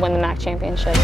win the MAC championship.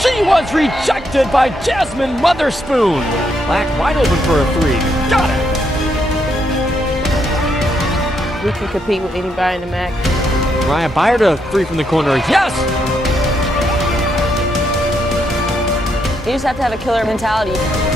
She was rejected by Jasmine Weatherspoon. Black wide open for a three. Got it. We can compete with anybody in the MAC. Ryan Byard a three from the corner. Yes. You just have to have a killer mentality.